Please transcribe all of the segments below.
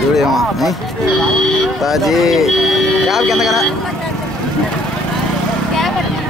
जुड़े वहाँ नहीं ताजी क्या क्या करा क्या करना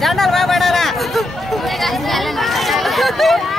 జెండాలు బాగా పడాలా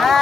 ఆ.